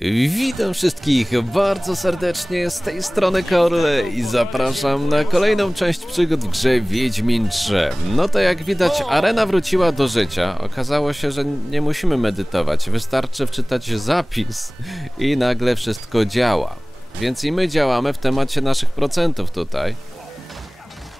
Witam wszystkich bardzo serdecznie z tej strony Korle i zapraszam na kolejną część przygód w grze Wiedźmin 3. No to jak widać arena wróciła do życia. Okazało się, że nie musimy medytować, wystarczy wczytać zapis i nagle wszystko działa. Więc i my działamy w temacie naszych procentów tutaj.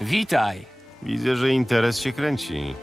Witaj. Widzę, że interes się kręci.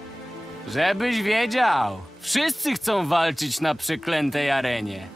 Żebyś wiedział. Wszyscy chcą walczyć na przeklętej arenie.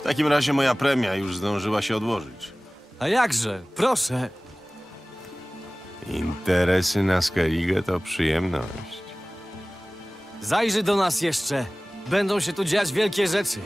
W takim razie moja premia już zdążyła się odłożyć. A jakże? Proszę. Interesy na Skellige to przyjemność. Zajrzyj do nas jeszcze. Będą się tu dziać wielkie rzeczy.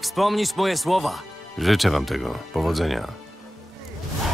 Wspomnisz moje słowa. Życzę wam tego. Powodzenia.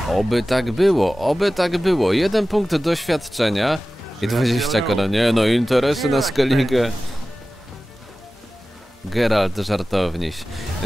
Oby tak było, oby tak było. Jeden punkt doświadczenia i 20 koron. Nie no, interesy na Skellige. Geralt żartowniś.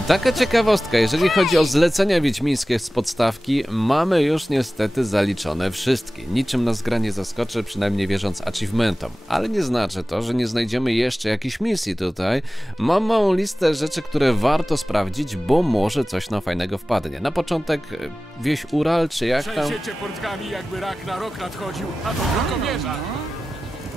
Taka ciekawostka, jeżeli chodzi o zlecenia wiedźmińskie z podstawki, mamy już niestety zaliczone wszystkie. Niczym nas gra nie zaskoczy, przynajmniej wierząc achievementom. Ale nie znaczy to, że nie znajdziemy jeszcze jakiejś misji tutaj. Mam małą listę rzeczy, które warto sprawdzić, bo może coś na fajnego wpadnie. Na początek e, wieś Ural, czy jak tam... Trzęsiecie portkami, jakby rak na rok nadchodził, a to drogomierza.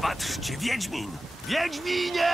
Patrzcie, Wiedźmin! Wiedźminie!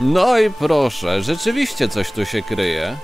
No i proszę, rzeczywiście coś tu się kryje.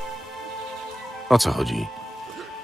O co chodzi?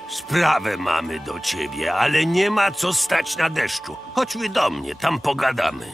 Sprawę mamy do ciebie, ale nie ma co stać na deszczu. Chodźmy do mnie, tam pogadamy.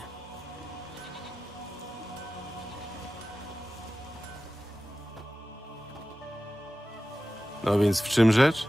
No więc w czym rzecz?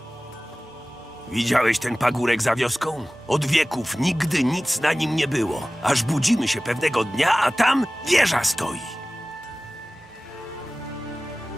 Widziałeś ten pagórek za wioską? Od wieków nigdy nic na nim nie było. Aż budzimy się pewnego dnia, a tam wieża stoi.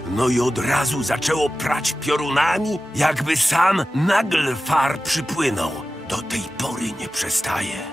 No i od razu zaczęło prać piorunami, jakby sam Naglfar przypłynął. Do tej pory nie przestaje.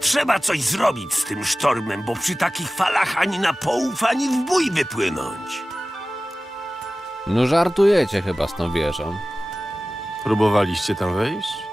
Trzeba coś zrobić z tym sztormem, bo przy takich falach ani na połów, ani w bój wypłynąć. No żartujecie chyba z tą wieżą. Próbowaliście tam wejść?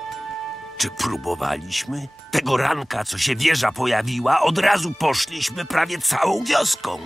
Czy próbowaliśmy? Tego ranka, co się wieża pojawiła, od razu poszliśmy prawie całą wioską.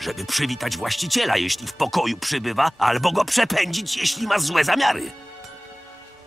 Żeby przywitać właściciela, jeśli w pokoju przybywa, albo go przepędzić, jeśli ma złe zamiary.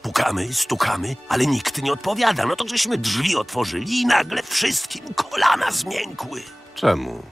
Pukamy, stukamy, ale nikt nie odpowiada. No to żeśmy drzwi otworzyli i nagle wszystkim kolana zmiękły. Czemu?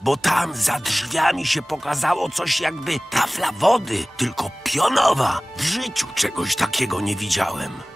Bo tam za drzwiami się pokazało coś jakby tafla wody, tylko pionowa. W życiu czegoś takiego nie widziałem.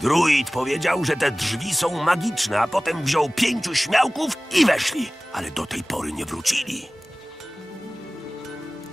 Druid powiedział, że te drzwi są magiczne, a potem wziął pięciu śmiałków i weszli. Ale do tej pory nie wrócili.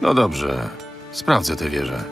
No dobrze. Sprawdzę tę wieżę.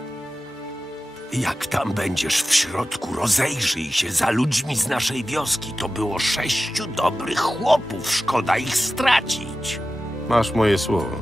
Jak tam będziesz w środku, rozejrzyj się za ludźmi z naszej wioski. To było sześciu dobrych chłopów, szkoda ich stracić. Masz moje słowo.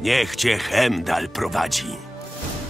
Niech cię Hemdal prowadzi.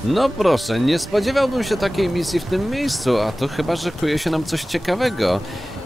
No proszę, nie spodziewałbym się takiej misji w tym miejscu, a to chyba, że kuje się nam coś ciekawego.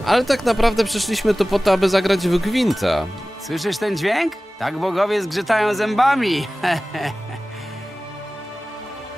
Ale tak naprawdę przyszliśmy tu po to, aby zagrać w Gwinta. Słyszysz ten dźwięk? Tak bogowie zgrzytają zębami.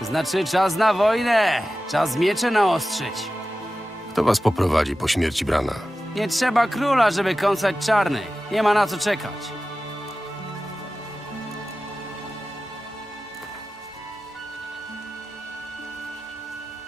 znaczy czas na wojnę. Czas miecze naostrzyć. Kto was poprowadzi po śmierci Brana? Nie trzeba króla, żeby kąsać czarnych. Nie ma na co czekać.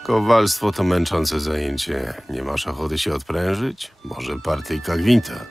Kowalstwo to męczące zajęcie. Nie masz ochoty się odprężyć? Może partyjka gwinta?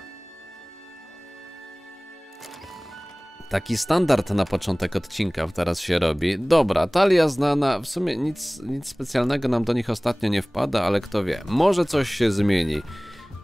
Taki standard na początek odcinka teraz się robi. Dobra, talia znana, w sumie nic, nic specjalnego nam do nich ostatnio nie wpada, ale kto wie, może coś się zmieni.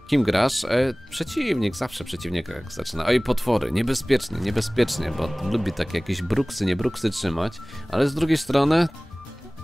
Kim grasz? E, przeciwnik, zawsze przeciwnik jak zaczyna. Oj, potwory, niebezpiecznie, niebezpiecznie, bo lubi takie jakieś bruksy, nie bruksy trzymać, ale z drugiej strony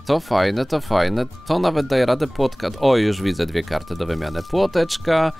to fajne, to fajne, to nawet daje radę płotka. O, już widzę dwie karty do wymiany. Płoteczka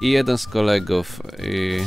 i jeden z kolegów i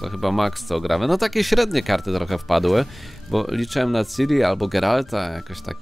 to chyba Max co gramy. No takie średnie karty trochę wpadły, bo liczyłem na Ciri albo Geralta, jakoś tak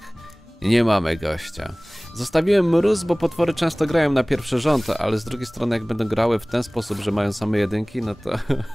nie mamy gościa. Zostawiłem mróz, bo potwory często grają na pierwszy rząd, ale z drugiej strony jak będą grały w ten sposób, że mają same jedynki, no to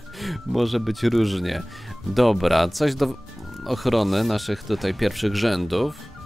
może być różnie. Dobra, coś do ochrony naszych tutaj pierwszych rzędów.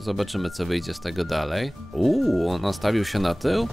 Zobaczymy, co wyjdzie z tego dalej. Uuu, nastawił się na tył?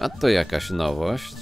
A to jakaś nowość.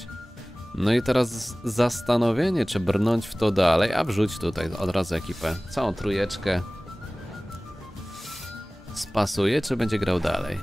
No i teraz zastanowienie, czy brnąć w to dalej, a wrzuć tutaj od razu ekipę. Całą trójeczkę. Spasuje, czy będzie grał dalej?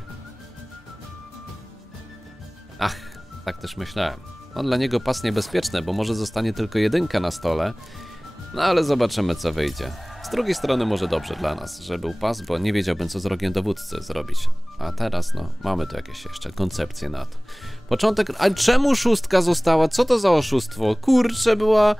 Ach, tak też myślałem. No dla niego pas niebezpieczny, bo może zostanie tylko jedynka na stole. No ale zobaczymy co wyjdzie. Z drugiej strony może dobrze dla nas, że był pas, bo nie wiedziałbym co z rogiem dowódcy zrobić. A teraz no, mamy tu jakieś jeszcze koncepcje na to. Początek... A czemu szóstka została? Co to za oszustwo? Kurczę, była...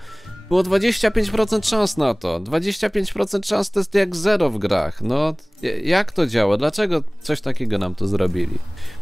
Było 25% szans na to. 25% szans to jest jak zero w grach. No, jak to działa? Dlaczego coś takiego nam tu zrobili?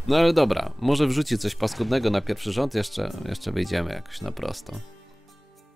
No ale dobra, może wrzuci coś paskudnego na pierwszy rząd, jeszcze, jeszcze wyjdziemy jakoś na prosto.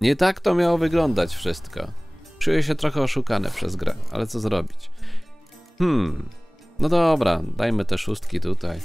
Nie tak to miało wyglądać wszystko. Czuję się trochę oszukany przez grę, ale co zrobić? Hmm, no dobra, dajmy te szóstki tutaj.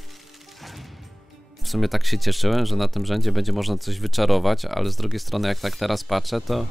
W sumie tak się cieszyłem, że na tym rzędzie będzie można coś wyczarować, ale z drugiej strony jak tak teraz patrzę, to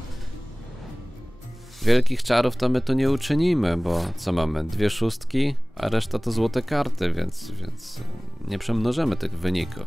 wielkich czarów to my tu nie uczynimy, bo co mamy? Dwie szóstki, a reszta to złote karty, więc, więc nie przemnożymy tych wyników.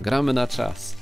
Gramy na czas.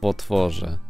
Potworze.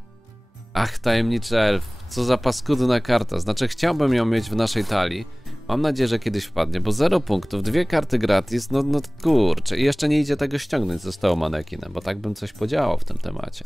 Ach, tajemniczy elf. Co za paskudna karta. Znaczy, chciałbym ją mieć w naszej talii. Mam nadzieję, że kiedyś wpadnie, bo 0 punktów, dwie karty gratis, no, no kurczę. I jeszcze nie idzie tego ściągnąć ze stołu manekinem, bo tak bym coś podziałał w tym temacie.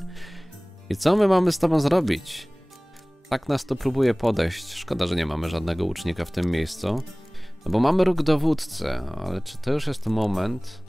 I co my mamy z tobą zrobić? Tak nas to próbuje podejść. Szkoda, że nie mamy żadnego łucznika w tym miejscu. No bo mamy róg dowódcy, ale czy to już jest moment?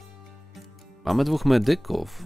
Mamy dwóch medyków.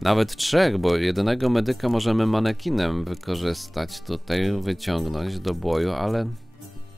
Nawet trzech, bo jedynego medyka możemy manekinem wykorzystać tutaj, wyciągnąć do boju, ale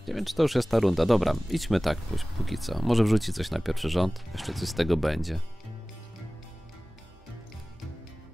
nie wiem, czy to już jest ta runda. Dobra, idźmy tak póki co. Może wrzuci coś na pierwszy rząd, jeszcze coś z tego będzie.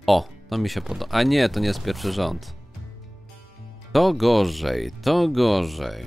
O, to mi się podoba. A nie, to nie jest pierwszy rząd. To gorzej, to gorzej.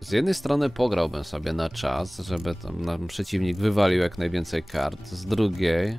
Z jednej strony pograłbym sobie na czas, żeby tam nam przeciwnik wywalił jak najwięcej kart. Z drugiej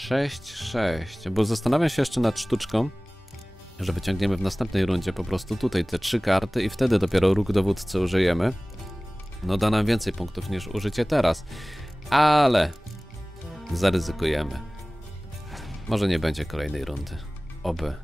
6, 6. Bo zastanawiam się jeszcze nad sztuczką, że wyciągniemy w następnej rundzie po prostu tutaj te trzy karty i wtedy dopiero róg dowódcy użyjemy. No da nam więcej punktów niż użycie teraz. Ale zaryzykujemy. Może nie będzie kolejnej rundy. Oby.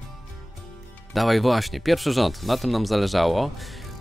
Dawaj właśnie, pierwszy rząd. Na tym nam zależało.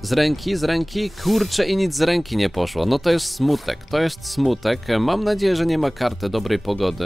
Z ręki, z ręki, kurczę i nic z ręki nie poszło. No to jest smutek, to jest smutek. Mam nadzieję, że nie ma karty dobrej pogody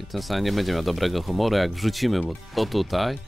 i ten sam nie będzie miał dobrego humoru, jak wrzucimy mu to tutaj.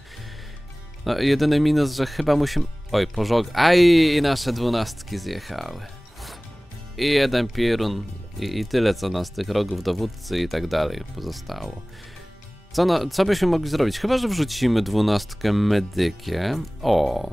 No jedyny minus, że chyba musimy... Oj, pożog... Aj, i nasze dwunastki zjechały. I jeden pierun i, i tyle, co nam z tych rogów dowódcy i tak dalej pozostało. Co, no, co byśmy mogli zrobić? Chyba, że wrzucimy dwunastkę medykiem. O,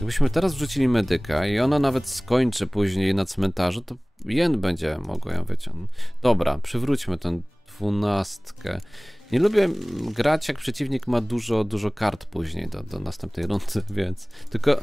Gdybyśmy teraz wrzucili medyka i ona nawet skończy później na cmentarzu, to Jen będzie mogła ją wyciągnąć. Dobra, przywróćmy tę dwunastkę. Nie lubię grać, jak przeciwnik ma dużo, dużo kart później do, do następnej rundy, więc tylko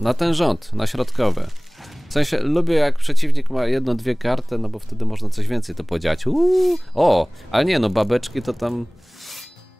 na ten rząd, na środkowy. W sensie lubię, jak przeciwnik ma jedno, dwie karty, no bo wtedy można coś więcej to podziać. Uuu, o, ale nie, no babeczki to tam...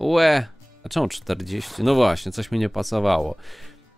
Łe, a czemu 40? No właśnie, coś mi nie pasowało.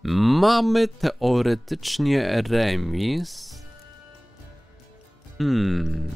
Mamy teoretycznie remis. Hmm.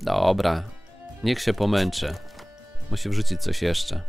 Dobra. Niech się pomęczy. Musi wrzucić coś jeszcze.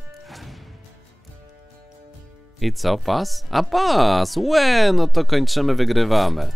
I co, pas? A pas! Łe, no to kończymy, wygrywamy.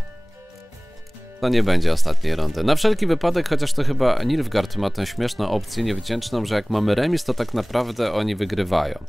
To nie będzie ostatniej rundy. Na wszelki wypadek, chociaż to chyba Nilfgaard ma tę śmieszną opcję niewdzięczną, że jak mamy remis, to tak naprawdę oni wygrywają.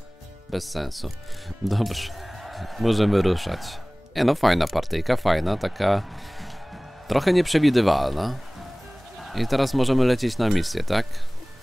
Bez sensu. Dobrze. Możemy ruszać. Nie no, fajna partyjka, fajna, taka trochę nieprzewidywalna. I teraz możemy lecieć na misję, tak?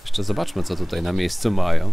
Jeszcze zobaczmy, co tutaj na miejscu mają.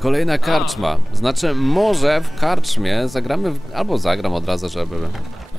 Kolejna karczma. Znaczy, może w karczmie zagramy, w... albo zagram od razu, żeby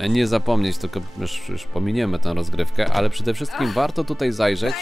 nie zapomnieć, tylko już, już pominiemy tę rozgrywkę, ale przede wszystkim warto tutaj zajrzeć.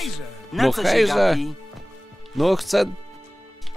No hejże! No chcę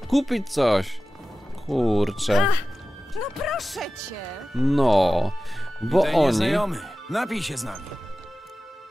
kupić coś. Kurczę. No proszę cię! No, bo Witaj, oni. nieznajomy. Napij się z nami.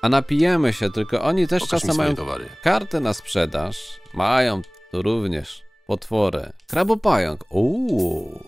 A napijemy się, tylko oni też Pokaż czasem mają towary. karty na sprzedaż. Mają tu również potwory. Krabopająk. Uuu.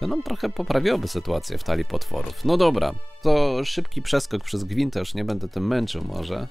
To nam trochę poprawiłoby sytuację w talii potworów. No dobra, to szybki przeskok przez gwintę, już nie będę tym męczył może.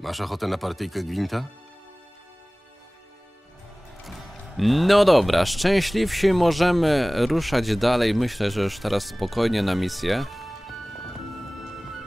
Masz ochotę na partyjkę gwinta? No dobra, szczęśliwsi możemy ruszać dalej. Myślę, że już teraz spokojnie na misję.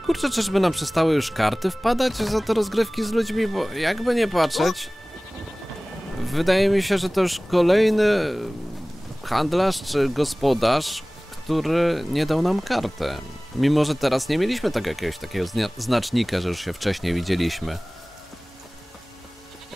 Kurczę, czyżby nam przestały już karty wpadać za te rozgrywki z ludźmi, bo jakby nie patrzeć, wydaje mi się, że to już kolejny handlarz czy gospodarz, który nie dał nam kartę. Mimo, że teraz nie mieliśmy tak jakiegoś takiego znacznika, że już się wcześniej widzieliśmy.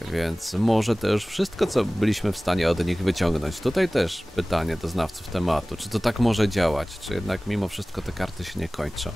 Więc może już wszystko, co byliśmy w stanie od nich wyciągnąć. Tutaj też pytanie do znawców tematu. Czy to tak może działać? Czy jednak mimo wszystko te karty się nie kończą?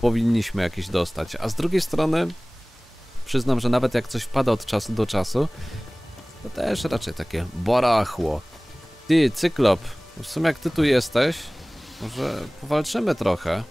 Powinniśmy jakieś dostać. A z drugiej strony, przyznam, że nawet jak coś wpada od czasu do czasu, to też raczej takie barachło. Ty, Cyklop, w sumie jak ty tu jesteś, może powalczymy trochę.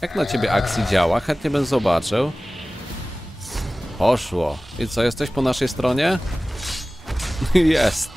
Jak na ciebie akcji działa? Chętnie bym zobaczył. Poszło. I co, jesteś po naszej stronie? Jest.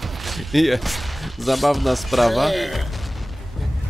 Jest. Zabawna sprawa.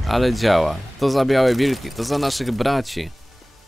Ale działa. To za białe wilki, to za naszych braci.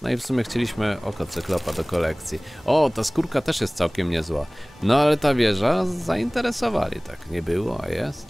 No i w sumie chcieliśmy oko cyklopa do kolekcji. O, ta skórka też jest całkiem niezła. No ale ta wieża zainteresowali, tak nie było, a jest.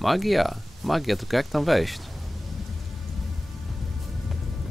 Magia. Magia, tylko jak tam wejść?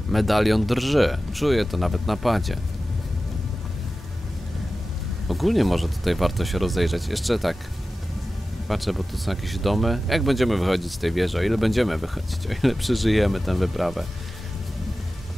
Medalion drży. Czuję to nawet na padzie. Ogólnie może tutaj warto się rozejrzeć. Jeszcze tak. Patrzę, bo tu są jakieś domy. Jak będziemy wychodzić z tej wieży? O ile będziemy wychodzić? O ile przeżyjemy tę wyprawę?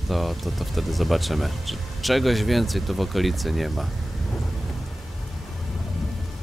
To, to, to wtedy zobaczymy. Czy czegoś więcej tu w okolicy nie ma.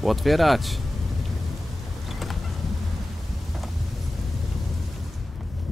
Otwierać.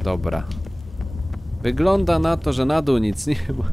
Dobra. Wygląda na to, że na dół nic nie ma.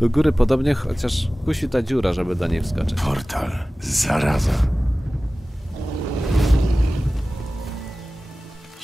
Do góry podobnie, chociaż kusi ta dziura, żeby do niej wskoczyć. Portal. Zaraza.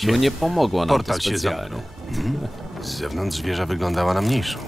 No nie pomogło nam to Portal się specjalnie. zamknął. Mhm. Z zewnątrz wieża wyglądała na mniejszą.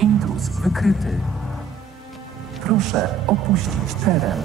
Intruz wykryty. Proszę opuścić teren.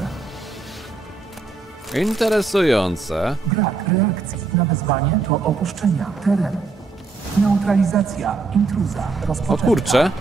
Interesujące. Brak reakcji na wezwanie do opuszczenia terenu. Neutralizacja intruza O rozpoczęta. kurcze.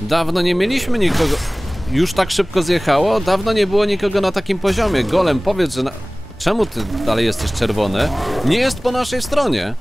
Dawno nie mieliśmy nikogo. Już tak szybko zjechało? Dawno nie było nikogo na takim poziomie. Golem, powiedz, że na... Czemu ty dalej jesteś czerwony? Nie jest po naszej stronie.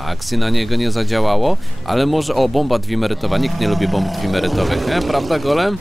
Akcji na niego nie zadziałało, ale może... O, bomba dwimerytowa. Nikt nie lubi bomb dwimerytowych, nie? Prawda, Golem?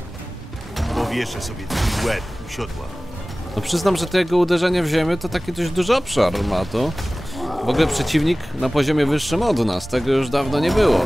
Powieszę sobie twój łeb u siodła. No przyznam, że to jego uderzenie w ziemię to taki dość duży obszar ma tu. W ogóle przeciwnik na poziomie wyższym od nas, tego już dawno nie było.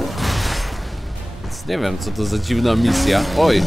Więc nie wiem, co to za dziwna misja. Oj!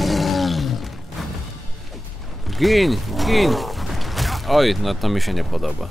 Gin, gin! Oj, no to mi się nie podoba.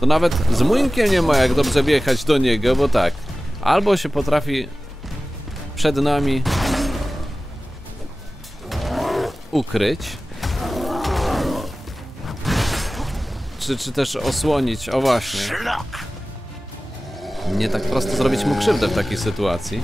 To nawet z młynkiem nie ma jak dobrze wjechać do niego, bo tak. Albo się potrafi przed nami ukryć. Czy, czy też osłonić, o właśnie. Nie tak prosto zrobić mu krzywdę w takiej sytuacji.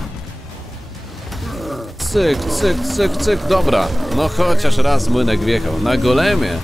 Cyk, cyk, cyk, cyk, dobra. No chociaż raz młynek wjechał. Na golemie.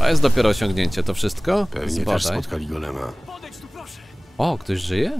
A jest dopiero osiągnięcie, to wszystko? Pewnie też spotkali golema. O, ktoś żyje?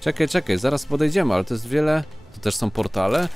Czekaj, czekaj, zaraz podejdziemy, ale to jest wiele... To też są portale?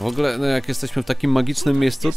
W ogóle, no jak jesteśmy w takim magicznym miejscu...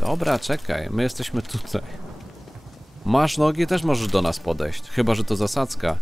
Dobra, czekaj, my jesteśmy tutaj. Masz nogi, też możesz do nas podejść. Chyba, że to zasadzka.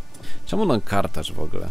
Czemu nam kartaż w ogóle?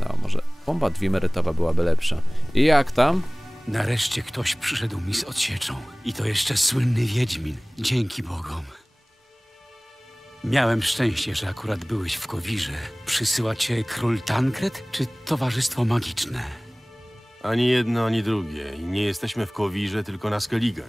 No, może bomba dwimerytowa byłaby lepsza. I jak tam? Nareszcie ktoś przyszedł mi z odsieczą. I to jeszcze słynny Wiedźmin. Dzięki Bogom. Miałem szczęście, że akurat byłeś w Kowirze. Przysyła cię król Tankred czy towarzystwo magiczne? Ani jedno, ani drugie. I nie jesteśmy w Kowirze, tylko na Skellige.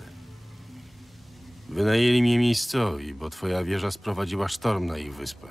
Wynajęli mnie miejscowi, bo twoja wieża sprowadziła sztorm na ich wyspę.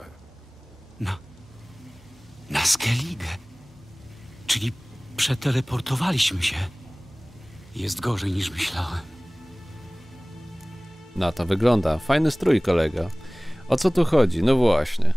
Na Skellige. Czyli przeteleportowaliśmy się. Jest gorzej niż myślałem. Na to wygląda. Fajny strój, kolego. O co tu chodzi? No właśnie.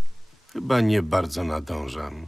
Chyba nie bardzo nadążam.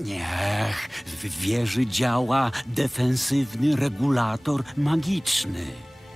Niech w wieży działa defensywny regulator magiczny.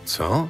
Co?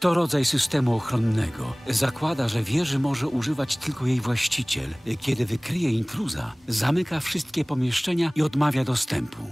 To rodzaj systemu ochronnego. Zakłada, że wieży może używać tylko jej właściciel. Kiedy wykryje intruza, zamyka wszystkie pomieszczenia i odmawia dostępu.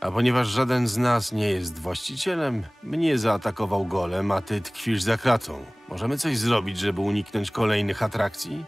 A ponieważ żaden z nas nie jest właścicielem, mnie zaatakował golem, a ty tkwisz za kratą. Możemy coś zrobić, żeby uniknąć kolejnych atrakcji?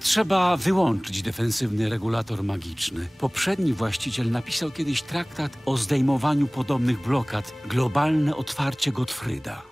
Trzeba wyłączyć defensywny regulator magiczny. Poprzedni właściciel napisał kiedyś traktat o zdejmowaniu podobnych blokad. Globalne otwarcie Gottfrieda.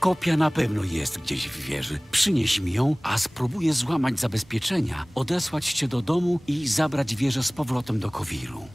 Kopia na pewno jest gdzieś w wieży. Przynieś mi ją, a spróbuję złamać zabezpieczenia, odesłać cię do domu i zabrać wieżę z powrotem do Kowiru.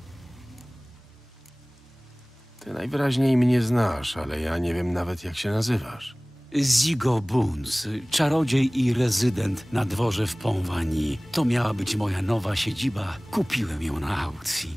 Ty najwyraźniej mnie znasz, ale ja nie wiem nawet jak się nazywasz. Zigo Boons, czarodziej i rezydent na dworze w Pąwani. To miała być moja nowa siedziba. Kupiłem ją na aukcji.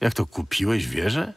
Jak to kupiłeś wieżę?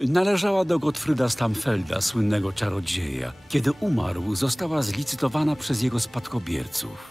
Należała do Gottfrieda Stamfelda, słynnego czarodzieja. Kiedy umarł, została zlicytowana przez jego spadkobierców.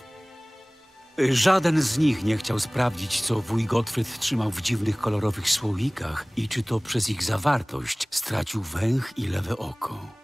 Żaden z nich nie chciał sprawdzić, co wuj Gottfried trzymał w dziwnych kolorowych słoikach i czy to przez ich zawartość stracił węch i lewe oko.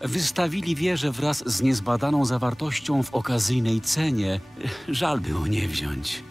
Wystawili wieżę wraz z niezbadaną zawartością w okazyjnej cenie. Żal było nie wziąć.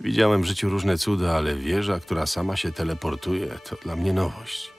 Widziałem w życiu różne cuda, ale wieża, która sama się teleportuje, to dla mnie nowość.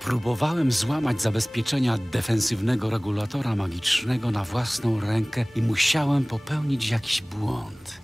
Próbowałem złamać zabezpieczenia defensywnego regulatora magicznego na własną rękę i musiałem popełnić jakiś błąd.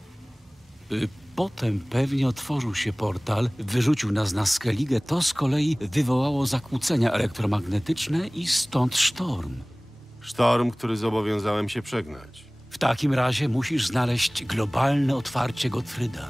Potem pewnie otworzył się portal, wyrzucił nas na Skellige, to z kolei wywołało zakłócenia elektromagnetyczne i stąd sztorm. Sztorm, który zobowiązałem się przegnać. W takim razie musisz znaleźć globalne otwarcie Gottfrieda.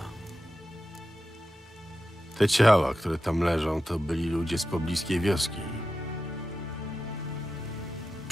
Te ciała, które tam leżą, to byli ludzie z pobliskiej wioski.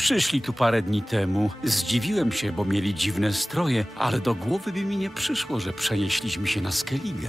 Przyszli tu parę dni temu. Zdziwiłem się, bo mieli dziwne stroje, ale do głowy by mi nie przyszło, że przenieśliśmy się na Skellige.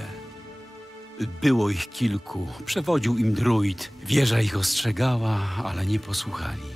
Było ich kilku. Przewodził im druid. Wieża ich ostrzegała, ale nie posłuchali.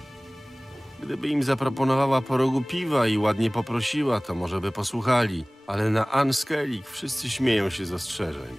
Gdyby im zaproponowała po rogu piwa i ładnie poprosiła, to może by posłuchali. Ale na Anskelik wszyscy śmieją się z ostrzeżeń.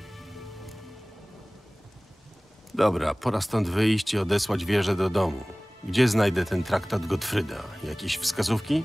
Dobra, pora stąd wyjść i odesłać wieżę do domu. Gdzie znajdę ten traktat Gottfrieda? Jakieś wskazówki?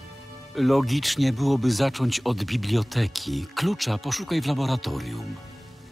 Logicznie byłoby zacząć od biblioteki. Klucza poszukaj w laboratorium.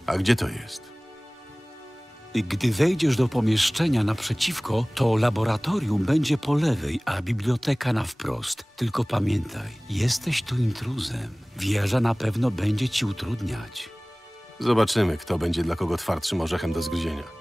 A gdzie to jest? Gdy wejdziesz do pomieszczenia naprzeciwko, to laboratorium będzie po lewej, a biblioteka na wprost. Tylko pamiętaj, jesteś tu intruzem. Wieża na pewno będzie ci utrudniać. Zobaczymy, kto będzie dla kogo twardszym orzechem do zgryzienia.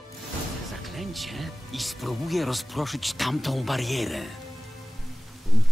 Zaklęcie i spróbuję rozproszyć tamtą barierę.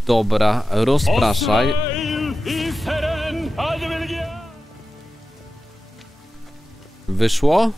Dobra, rozpraszaj. Wyszło?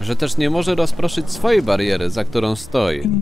Że też nie może rozproszyć swojej bariery, za którą stoi.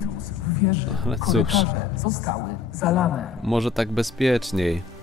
Ale cóż. Korytarze zostały zalane. Może tak bezpieczniej.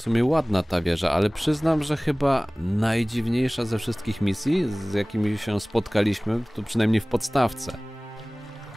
W sumie ładna ta wieża, ale przyznam, że chyba najdziwniejsza ze wszystkich misji, z jakimi się spotkaliśmy, to przynajmniej w podstawce.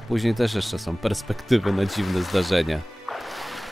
Później też jeszcze są perspektywy na dziwne zdarzenia.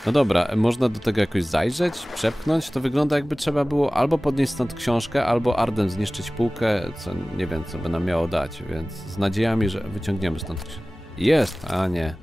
No dobra, można do tego jakoś zajrzeć, przepchnąć. To wygląda jakby trzeba było albo podnieść stąd książkę, albo Ardem zniszczyć półkę, co nie wiem, co by nam miało dać, więc z nadziejami, że wyciągniemy stąd. Jest, a nie.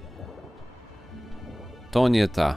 To nie ta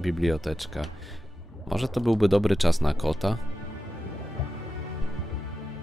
biblioteczka. Może to byłby dobry czas na kota?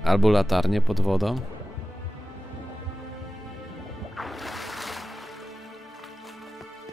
Albo latarnię pod wodą?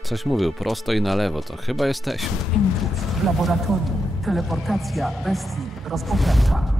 Coś mówił, prosto i na lewo, to chyba jesteśmy. Intruz w laboratorium. Teleportacja bestii rozpoczęta.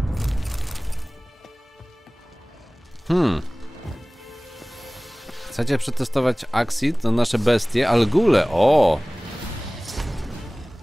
Hmm. Chcecie przetestować Axit na nasze bestie? Algule, o!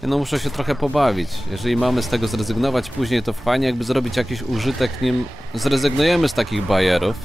No muszę się trochę pobawić. Jeżeli mamy z tego zrezygnować później, to fajnie jakby zrobić jakiś użytek, nim zrezygnujemy z takich bajerów.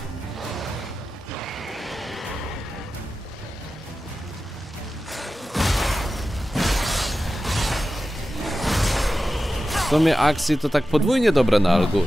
W sumie akcji to tak podwójnie dobre na Algu.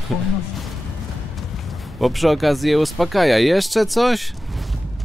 Bo przy okazji je uspokaja. Jeszcze coś?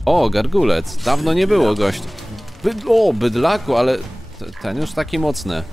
O, gargulec. Dawno nie było gościa. Byd o, bydlaku, ale ten już taki mocny.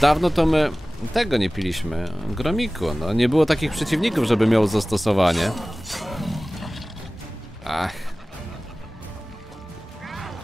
dawno to my tego nie piliśmy. Gromiku, no nie było takich przeciwników, żeby miał zastosowanie. Ach.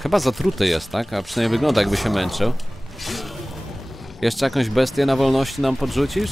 Chyba zatruty jest, tak? A przynajmniej wygląda jakby się męczył. Jeszcze jakąś bestię na wolności nam podrzucisz?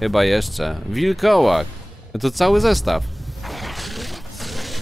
Chyba jeszcze. Wilkołak. To cały zestaw.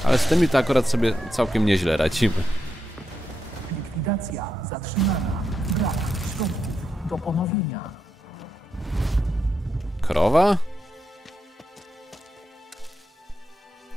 Ale z tymi to akurat sobie całkiem nieźle radzimy. Likwidacja zatrzymana. Brak środków do ponowienia. Krowa?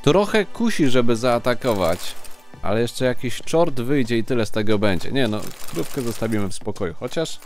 Trochę kusi, żeby zaatakować. Ale jeszcze jakiś czort wyjdzie i tyle z tego będzie. Nie no, krówkę zostawimy w spokoju. Chociaż...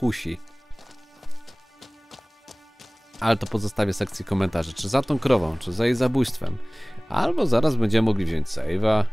Kusi. Ale to pozostawię sekcji komentarzy. Czy za tą krową, czy za jej zabójstwem. Albo zaraz będziemy mogli wziąć save'a.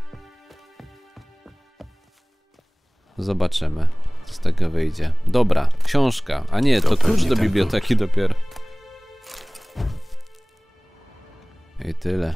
Zobaczymy, co z tego wyjdzie. Dobra, książka. A nie, to, To klucz do biblioteki dopiero. I tyle.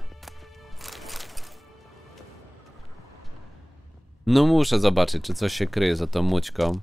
No muszę zobaczyć, czy coś się kryje za tą mućką.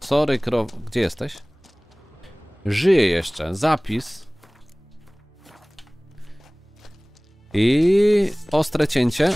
Sorry, krow... Gdzie jesteś? Żyje jeszcze. Zapis. I ostre cięcie.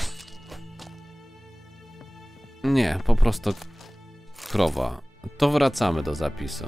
Nie, po prostu krowa. To wracamy do zapisu.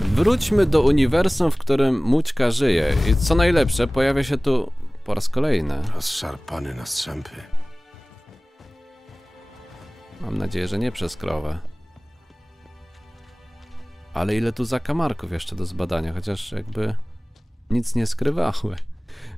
Wróćmy do uniwersum, w którym Mućka żyje. I co najlepsze, pojawia się tu po raz kolejny. Rozszarpany na strzępy. Mam nadzieję, że nie przez krowę. Ale ile tu zakamarków jeszcze do zbadania, chociaż jakby nic nie skrywały.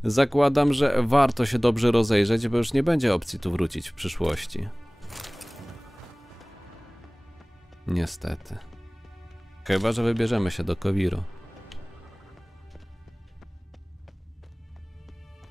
Zakładam, że warto się dobrze rozejrzeć, bo już nie będzie opcji tu wrócić w przyszłości. Niestety. Chyba, że wybierzemy się do Kowiru.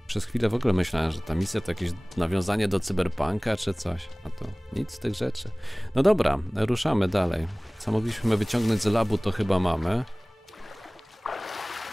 Przez chwilę w ogóle myślałem, że ta misja to jakieś nawiązanie do cyberpunka czy coś. A to nic z tych rzeczy. No dobra, ruszamy dalej. Co mogliśmy wyciągnąć z labu, to chyba mamy.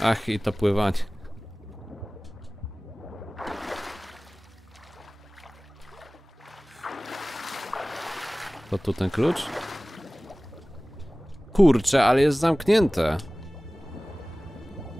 Ach, i to pływanie. To tu ten klucz? Kurczę, ale jest zamknięte.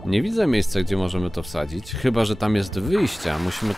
Nie widzę miejsca, gdzie możemy to wsadzić. Chyba, że tam jest wyjścia. Musimy...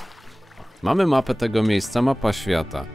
Mamy mapę tego miejsca, mapa świata.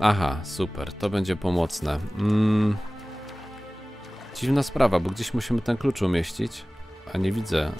Aha, super, to będzie pomocne. Mm. Dziwna sprawa, bo gdzieś musimy ten klucz umieścić, a nie widzę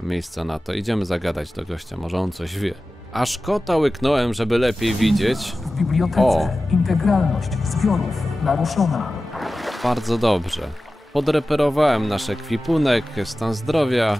miejsca na to. Idziemy zagadać do gościa, może on coś wie. Aż kota łyknąłem, żeby lepiej widzieć. W bibliotece O. integralność zbiorów naruszona. Bardzo dobrze. Podreperowałem nasz ekwipunek, stan zdrowia.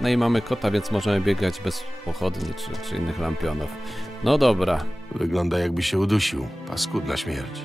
No i mamy kota, więc możemy biegać bez pochodni czy, czy innych lampionów. No dobra. Wygląda jakby się udusił. Paskudna śmierć.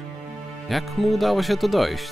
Jak mu udało się tu dojść?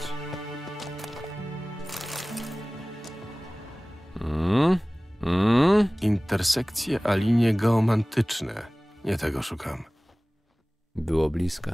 Mm, mm. Intersekcje, a linie geomantyczne. Nie tego szukam. Było blisko.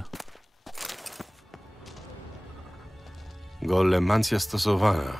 Golemancja stosowana.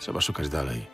Trzeba szukać dalej.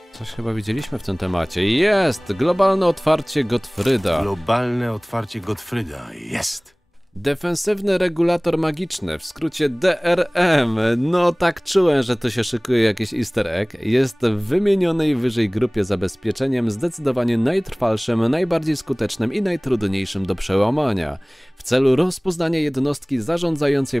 Coś chyba widzieliśmy w tym temacie. Jest! Globalne otwarcie Gottfrieda. Globalne otwarcie Gottfrieda. Jest! Defensywny regulator magiczny, w skrócie DRM. No tak czułem, że tu się szykuje jakiś easter egg. Jest w wymienionej wyżej grupie zabezpieczeniem zdecydowanie najtrwalszym, najbardziej skutecznym i najtrudniejszym do przełamania. W celu rozpoznania jednostki zarządzającej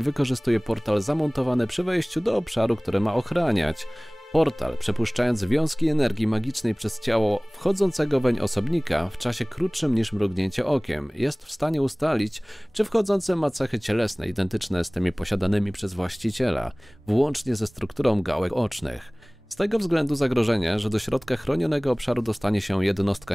wykorzystuje portal zamontowany przy wejściu do obszaru, który ma ochraniać. Portal, przepuszczając wiązki energii magicznej przez ciało wchodzącego weń osobnika w czasie krótszym niż mrugnięcie okiem, jest w stanie ustalić, czy wchodzący ma cechy cielesne identyczne z tymi posiadanymi przez właściciela, włącznie ze strukturą gałek ocznych. Z tego względu zagrożenie, że do środka chronionego obszaru dostanie się jednostka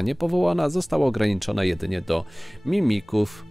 niepowołana, zostało ograniczone jedynie do mimików.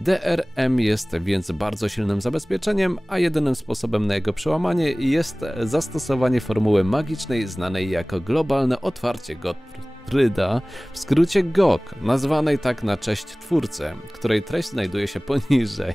DRM jest więc bardzo silnym zabezpieczeniem, a jedynym sposobem na jego przełamanie jest zastosowanie formuły magicznej znanej jako globalne otwarcie Gottfrieda, w skrócie GOG, nazwanej tak na cześć twórcy, której treść znajduje się poniżej.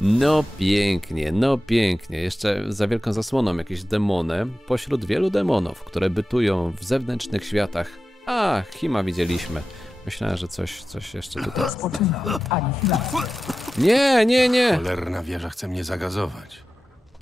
No pięknie, no pięknie. Jeszcze za wielką zasłoną jakieś demony, pośród wielu demonów, które bytują w zewnętrznych światach. A, Hima widzieliśmy. Myślałem, że coś, coś jeszcze tutaj... Nie, nie, nie! Cholerna wieża chce mnie zagazować.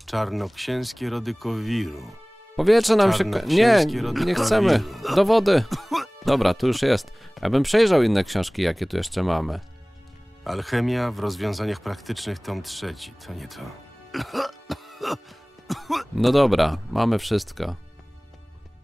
Czarnoksięskie rody Kowiru. Powietrze nam się... Nie, nie chcemy. Kowiru. Do wody. Dobra, tu już jest. Ja bym przejrzał inne książki, jakie tu jeszcze mamy. Alchemia w rozwiązaniach praktycznych tom trzeci. To nie to. No dobra, mamy wszystko.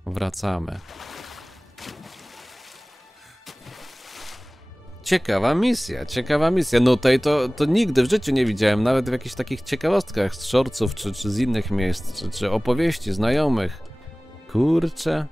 Wracamy. Ciekawa misja, ciekawa misja. No tej to, to nigdy w życiu nie widziałem, nawet w jakichś takich ciekawostkach z shortców, czy, czy z innych miejsc, czy, czy opowieści znajomych. Kurczę.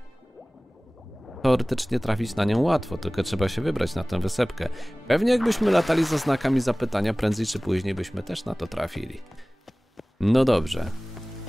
Teoretycznie trafić na nią łatwo, tylko trzeba się wybrać na tę wysepkę. Pewnie jakbyśmy latali za znakami zapytania, prędzej czy później byśmy też na to trafili. No dobrze.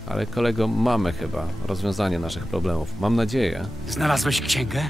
Ale kolego, mamy chyba rozwiązanie naszych problemów. Mam nadzieję. Znalazłeś księgę?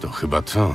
To chyba to.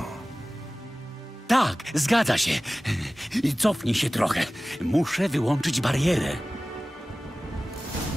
Tak, zgadza się. Cofnij się trochę. Muszę wyłączyć barierę.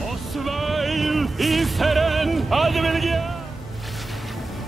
Osweil i Feren!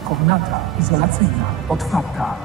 Komnata izolacyjna otwarta.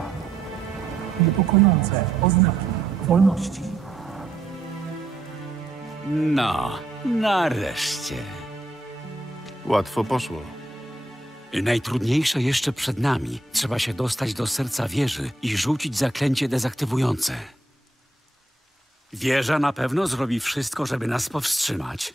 Niepokojące oznaki wolności. No, nareszcie. Łatwo poszło. Najtrudniejsze jeszcze przed nami. Trzeba się dostać do serca wieży i rzucić zaklęcie dezaktywujące. Wieża na pewno zrobi wszystko, żeby nas powstrzymać.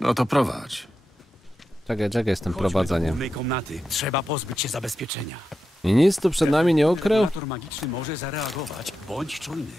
No to prowadź. Czekaj, czekaj tym Chodźmy do prowadzeniem. głównej komnaty. Trzeba pozbyć się zabezpieczenia. I nic tu przed nami nie ukrył? Magiczny może zareagować. Bądź czujny.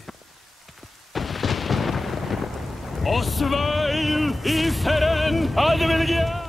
Osweil i Feren Advergia!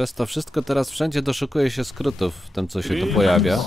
Przez to wszystko teraz wszędzie doszukuje się skrótów w tym, co się tu pojawia.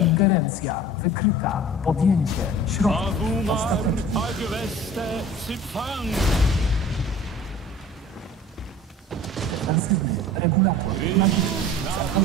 Ingerencja wykryta. Podjęcie. Środki ostateczne.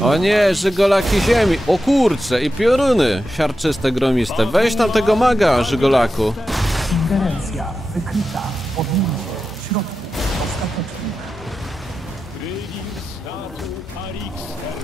O nie, żygolaki ziemi! O kurcze, i pioruny siarczyste, gromiste. Weź tam tego maga, żygolaku. Ingerencja wykryta. Podjęcie.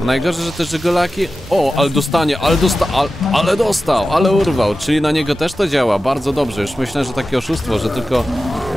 Najgorsze, że te żygolaki... O, ale dostanie, ale dosta... Ale, dostał, ale urwał. Czyli na niego też to działa. Bardzo dobrze. Już myślę, że takie oszustwo, że tylko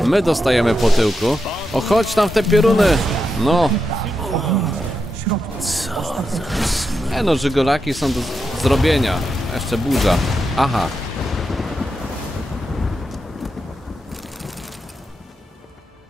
my dostajemy po tyłku. O, chodź tam w te pioruny! No. E no, żygolaki są do zrobienia. Jeszcze burza. Aha.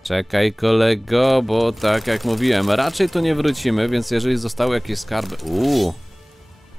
Czekaj kolego, bo tak jak mówiłem, raczej tu nie wrócimy, więc jeżeli zostały jakieś skarby... Uuu,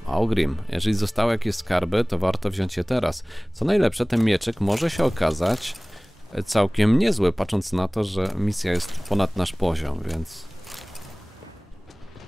Augrim, jeżeli zostały jakieś skarby, to warto wziąć je teraz. Co najlepsze, ten mieczek może się okazać e, całkiem niezły, patrząc na to, że misja jest ponad nasz poziom, więc...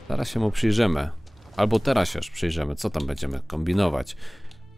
Zaraz się mu przyjrzymy. Albo teraz się już przyjrzymy, co tam będziemy kombinować.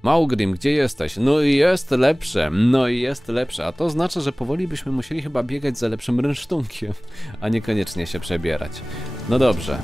Maugrim, gdzie jesteś? No i jest lepsze, no i jest lepsze, a to oznacza, że powoli byśmy musieli chyba biegać za lepszym rynsztunkiem, a niekoniecznie się przebierać. No dobrze,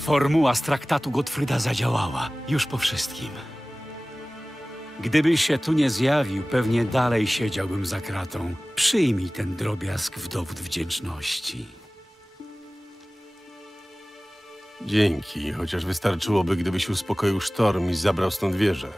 Formuła z traktatu Gottfrieda zadziałała. Już po wszystkim. Gdybyś się tu nie zjawił, pewnie dalej siedziałbym za kratą. Przyjmij ten drobiazg w dowód wdzięczności. Dzięki, chociaż wystarczyłoby, gdybyś uspokoił sztorm i zabrał stąd wieżę.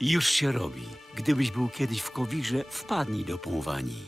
Już się robi. Gdybyś był kiedyś w Kowirze, wpadnij do Półwani.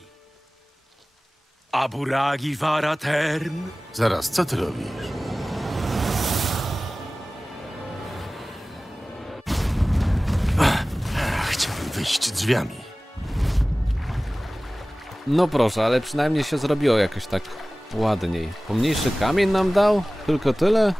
Aburagi Varaterm? Zaraz, co ty robisz? Ach, Chciałem wyjść drzwiami. no proszę, ale przynajmniej się zrobiło jakoś tak ładniej. Pomniejszy kamień nam dał? Tylko tyle?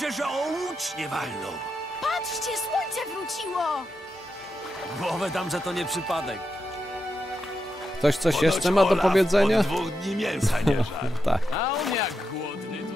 Dobrze, że o łódź nie walnął. Patrzcie, słońce wróciło! Głowę dam, że to nie przypadek. Ktoś coś Ponoć jeszcze ma do Olaf powiedzenia? Od dwóch dni mięsa nie żarł. Tak. A on jak głodny, to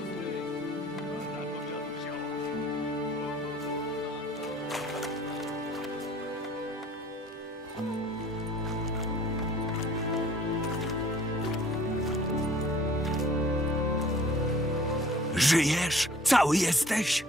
Żyjesz? Cały jesteś?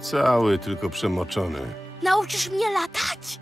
Cały, tylko przemoczony. Nauczysz mnie latać?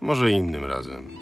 Może innym razem.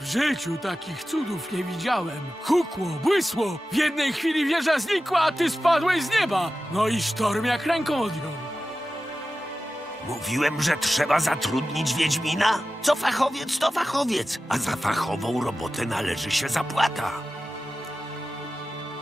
W życiu takich cudów nie widziałem. Hukło, błysło. W jednej chwili wieża znikła, a ty spadłeś z nieba. No i sztorm jak ręką odjął. Mówiłem, że trzeba zatrudnić Wiedźmina? Co fachowiec, to fachowiec, a za fachową robotę należy się zapłata.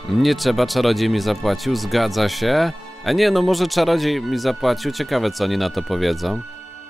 Nie trzeba, czarodziej mi zapłacił, zgadza się. A nie, no może czarodziej mi zapłacił, ciekawe co oni na to powiedzą.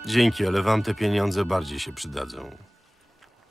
Dzięki, ale wam te pieniądze bardziej się przydadzą.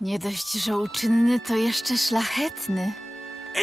Nie dość, że uczynny, to jeszcze szlachetny.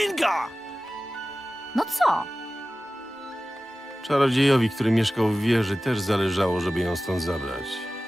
Inga! No co? Czarodziejowi, który mieszkał w wieży, też zależało, żeby ją stąd zabrać.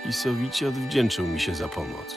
I sowicie odwdzięczył mi się za pomoc.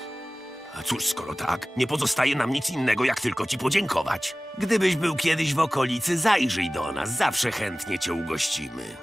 A cóż, skoro tak, nie pozostaje nam nic innego, jak tylko ci podziękować. Gdybyś był kiedyś w okolicy, zajrzyj do nas, zawsze chętnie cię ugościmy.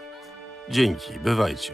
Dzięki, bywajcie.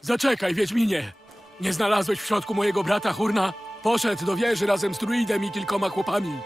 Zaczekaj, Wiedźminie. Nie znalazłeś w środku mojego brata Hurna? Poszedł do wieży razem z druidem i kilkoma chłopami.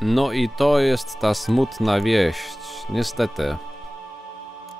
No i to jest ta smutna wieść, niestety.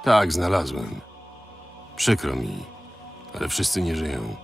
Tak, znalazłem. Przykro mi, ale wszyscy nie żyją.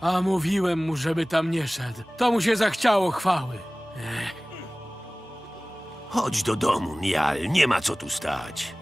A mówiłem mu, żeby tam nie szedł. To mu się zachciało chwały. Chodź do domu, Nial, nie ma co tu stać.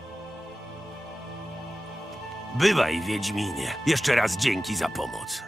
Bywaj, Wiedźminie. Jeszcze raz dzięki za pomoc.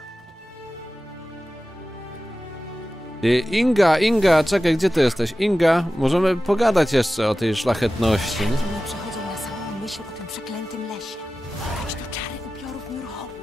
I Inga, Inga, czekaj, gdzie ty jesteś? Inga, możemy pogadać jeszcze o tej szlachetności. nie? Myśl o tym przeklętym lesie. Chodź do czary upiorów Murhobu.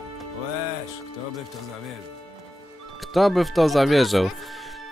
Łeż, kto by w to zawierzył? Kto by w to zawierzył?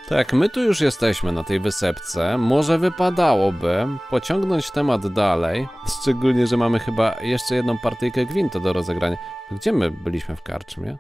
Tak, my tu już jesteśmy na tej wysepce. Może wypadałoby pociągnąć temat dalej. Szczególnie, że mamy chyba jeszcze jedną partyjkę gwinto do rozegrania. Gdzie my byliśmy w karczmie?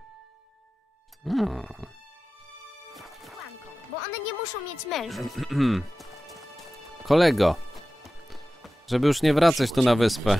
Hmm. Bo one nie muszą mieć mężów. Kolego, żeby już nie wracać tu na wyspę.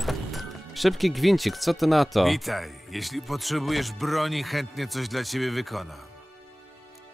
Szybki gwincik, co ty na to? Witaj. Jeśli potrzebujesz broni, chętnie coś dla ciebie wykonam.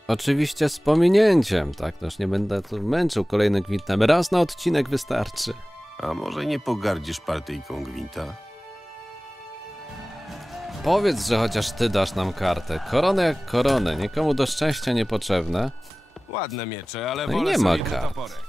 Oczywiście z pominięciem, tak? Też nie będę tu męczył kolejnym gwintem. Raz na odcinek wystarczy. A może nie pogardzisz partyjką gwinta? Powiedz, że chociaż ty dasz nam kartę. Koronę jak koronę, nikomu do szczęścia niepotrzebne. Ładne miecze, ale No nie ma kart. toporek.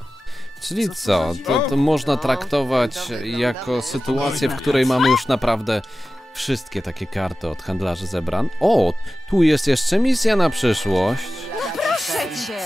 Czyli co? To, to można traktować jako sytuację, w której mamy już naprawdę wszystkie takie karty od handlarzy zebran. O, tu jest jeszcze misja na przyszłość. Proszę cię!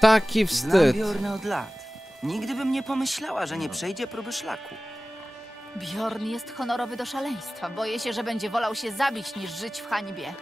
Taki Znam wstyd. Bjorna od lat. Nigdy bym nie pomyślała, że nie przejdzie próby szlaku. Bjorn jest honorowy do szaleństwa. Boję się, że będzie wolał się zabić niż żyć w hańbie.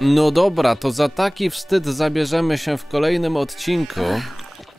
No dobra, to za taki wstyd zabierzemy się w kolejnym odcinku.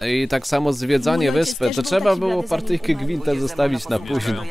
I tak samo zwiedzanie wyspy, to trzeba było partyjkę gwinta zostawić na późno.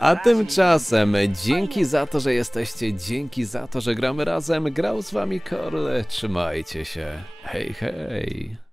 A tymczasem dzięki za to, że jesteście, dzięki za to, że gramy razem. Grał z wami Korle. Trzymajcie się. Hej, hej.